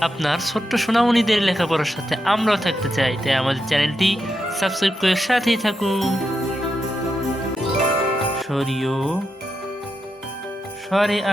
আপনার ছোট্ট সোনামণিদের লেখাপড়ার সাথে আমরাও থাকতে চাই, তাই আমাদের চ্যানেলটি সাবস্ক্রাইব করে সাথেই থাকুন।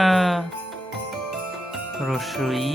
আ রসই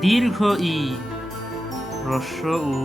দীর্ঘ ই রস্য উ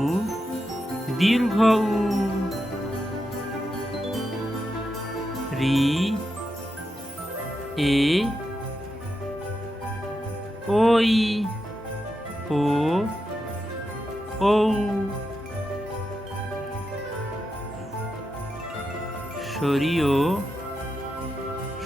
দীর্ঘ উ রি, এ, ওই। ও ও। সরিয়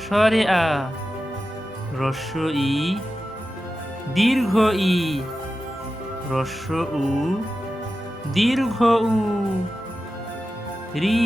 সরে আ রস্য ই দীর্ঘ ই রস্য উ দীর্ঘ উ রি,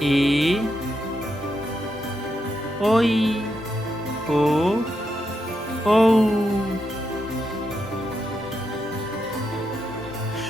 এ ওই ও ও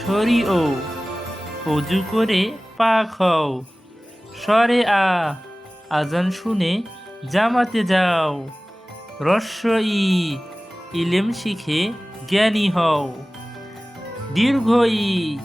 সরি ও অজু করে পা খাও সরে আ, আজান শুনে জামাতে যাও। রস্য ই, ইলেম শিখে জ্ঞানী হও। দীর্ঘ ই,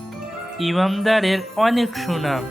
ইমামদারের অনেক সুনাম।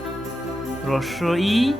রস্য ই,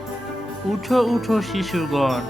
উঠো উঠো শিশুগণ।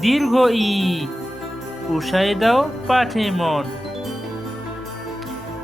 দীর্ঘ ই, উষায় দাও পাঠে মন।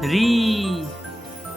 রি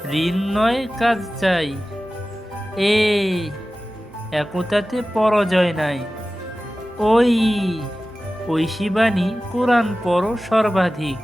ঋণ নয়, কাজ চাই। এ, একতাতে পরাজয় নাই। ওই, ঐশী বাণী কোরআন পড়ো সর্বাধিক।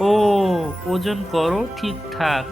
ও, ওজন করো ঠিকঠাক।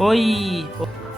ওই,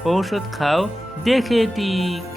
ঔষধ খাও দেখে ঠিক।